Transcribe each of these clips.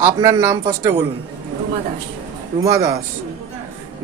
আপনার নাম ফার্স্টে বলুন। রুমা দাস। রুমা দাস।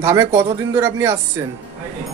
ধামে কতদিন ধরে আপনি আসছেন?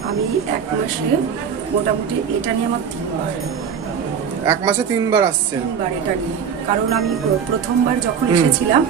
আমি এক মাসে মোটামুটি এটা নিয়ে আমার তিনবার। এক মাসে তিনবার আসছেন। তিনবার এটা নিয়ে। কারণ আমি প্রথমবার যখন এসেছিলাম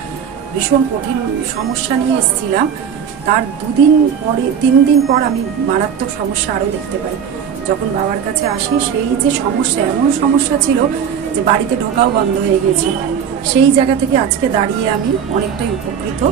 ভীষণ কঠিন সমস্যা নিয়ে এসেছিলাম। তার দুদিন পরে তিন দিন পর আমি মারাত্মক সমস্যা আরও দেখতে পাই। যখন বাবার কাছে আসি সেই যে সমস্যা এমন সমস্যা ছিল যে বাড়িতে ঢোকাও বন্ধ হয়ে গেছিল সেই জায়গা থেকে আজকে দাঁড়িয়ে আমি অনেকটাই উপকৃত।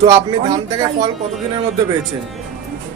তো আপনি ধান থেকে ফল কতদিনের মধ্যে পেয়েছেন?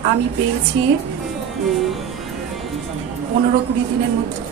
আমি পেয়েছি পনেরো কুড়ি দিনের মধ্যে।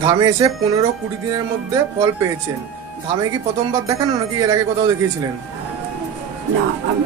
ধামে এসে পনেরো কুড়ি দিনের মধ্যে ফল পেয়েছেন। ধামে কি প্রথমবার দেখানো নাকি এর আগে কোথাও দেখিয়েছিলেন? না আম-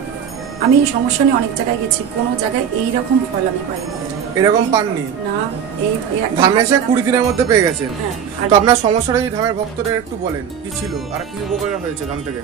আমি এই সমস্যা নিয়ে অনেক জায়গায় গেছি কোনো জায়গায় এই রকম ফল আমি পাইনি। এরকম পাননি? না এই ধামে এসে কুড়ি দিনের মধ্যে পেয়ে গেছেন। হ্যাঁ, তো আপনার সমস্যাটা যদি ধামের ভক্তদের একটু বলেন কি ছিল আর কি উপকার হয়েছে ধাম থেকে?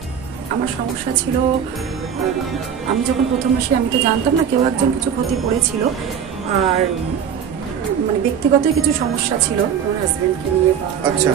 আমার সমস্যা ছিল আমি যখন প্রথম আসি আমি তো জানতাম না কেউ একজন কিছু ক্ষতি করেছিল। আর মানে ব্যক্তিগত কিছু সমস্যা ছিল আমার হাজবেন্ডকে নিয়ে বা আচ্ছা।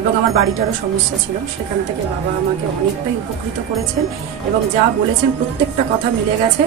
এবং আমার বাড়িটারও সমস্যা ছিল। সেখান থেকে বাবা আমাকে অনেকটাই উপকৃত করেছেন এবং যা বলেছেন প্রত্যেকটা কথা মিলে গেছে।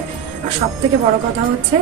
আর সব থেকে বড় কথা হচ্ছে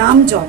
নাম জপ।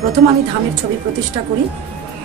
প্রথম আমি ধামের ছবি প্রতিষ্ঠা করি।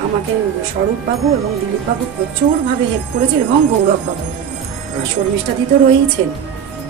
আমাকে স্বরূপবাবু এবং দিলীপবাবু প্রচুরভাবে হেল্প করেছেন এবং গৌরববাবু। আর শর্মিষ্ঠাদি তো রয়েইছেন।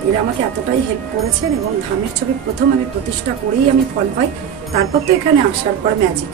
এরা আমাকে এতটাই হেল্প করেছেন এবং ধামের ছবি প্রথম আমি প্রতিষ্ঠা করেই আমি ফল পাই। তারপর তো এখানে আসার পর ম্যাজিক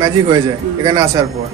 ম্যাজিক হয়ে যায় এখানে আসার পর।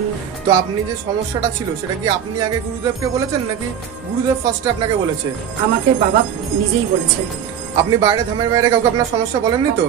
তো আপনি যে সমস্যাটা ছিল সেটা কি আপনি আগে গুরুদেবকে বলেছেন নাকি গুরুদেব ফার্স্টে আপনাকে বলেছে? আমাকে বাবা নিজেই বলেছেন আপনি বাইরে ধামের বাইরে কাউকে আপনার সমস্যা বলেননি তো।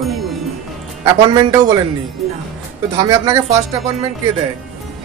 অ্যাপয়েন্টমেন্টটাও বলেননি? না। তো ধামে আপনাকে ফার্স্ট অ্যাপয়েন্টমেন্ট কে দেয়?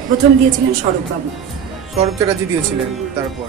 প্রথম দিয়েছিলেন স্বরূপবাবু। স্বরূপ চ্যাটার্জি দিয়েছিলেন তারপর।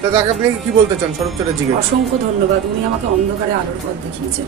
তা তাকে আপনি কি বলতে চান স্বরূপ চ্যাটার্জিকে? অসংখ্য ধন্যবাদ উনি আমাকে অন্ধকারে আলোর পথ দেখিয়েছেন।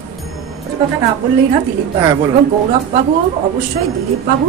কথা না বললেই না দিলীপ হ্যাঁ, বাবু এবং গৌরব বাবু অবশ্যই দিলীপ বাবু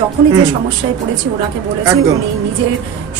যখনই যে সমস্যায় পড়েছি ওনাকে বলেছি উনি নিজের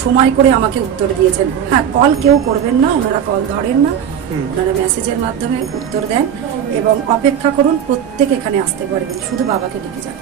সময় করে আমাকে উত্তর দিয়েছেন। হ্যাঁ কল কেউ করবেন না ওনারা কল ধরেন না। ওনারা মেসেজের মাধ্যমে উত্তর দেন এবং অপেক্ষা করুন প্রত্যেক এখানে আসতে পারবেন শুধু বাবাকে ডেকে যান।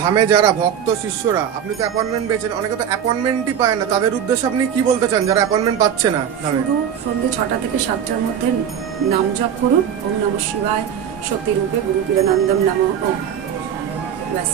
ধামে যারা ভক্ত শিষ্যরা আপনি তো অ্যাপয়েন্টমেন্ট পেয়েছেন অনেকে তো অ্যাপয়েন্টমেন্টই পায় না। তাদের উদ্দেশ্যে আপনি কি বলতে চান? যারা অ্যাপয়েন্টমেন্ট পাচ্ছে না শুধু সন্ধ্যে ছটা থেকে সাতটার মধ্যে নাম জপ করুন। ওম নম শিবায় শক্তি রূপে গুরু পীরানন্দম নাম। ওম ব্যাস।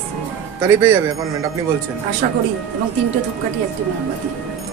তারই পেয়ে যাবে অ্যাপয়েন্টমেন্ট আপনি বলছেন। আশা করি এবং তিনটে ধূপকাঠি একটি মোমবাতি।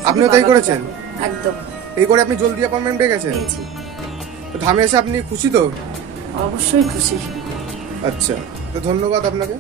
আপনিও তাই করেছেন? একদম। এই করে আপনি জলদি অ্যাপয়েন্টমেন্ট পেয়ে গেছেন? পেয়েছি। তো ধামে এসে আপনি খুশি তো? অবশ্যই খুশি। আচ্ছা তো ধন্যবাদ আপনাকে।